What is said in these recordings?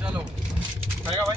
चलो भाई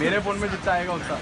मेरे फ़ोन में जितना आएगा उतना।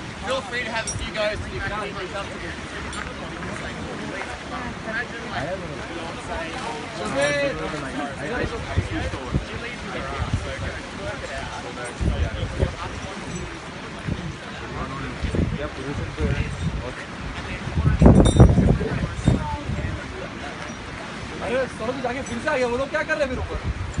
अरे सौरभ जाके फिर से आ गया वो लोग क्या कर रहे हैं फिर ऊपर?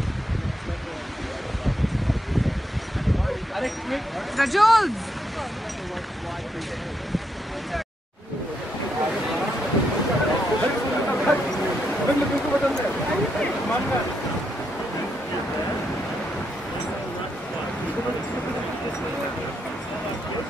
Rajuls!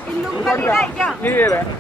इन लोगों लेना है क्या? ये ले रहा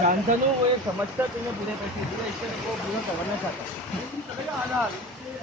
शांतनु, वो ये समझता तुम्हें पूरे पैसे दिए इससे वो पूरा करना चाहता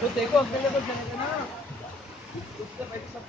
तो देखो अपने लिए तो चलेगा ना। उसके पैसे सब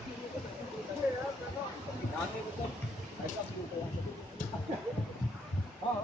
मतलब ऐसा proof है यहाँ पे। हाँ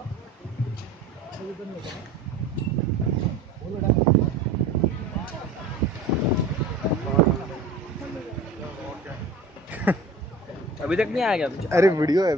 अभी तक नहीं आया क्या? अरे वीडियो है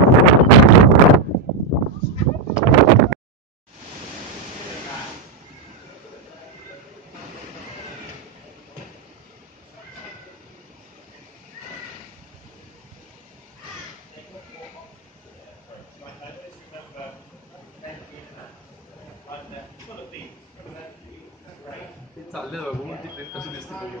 ते चालले बघू ती ट्रेन कशी दिसते बघू.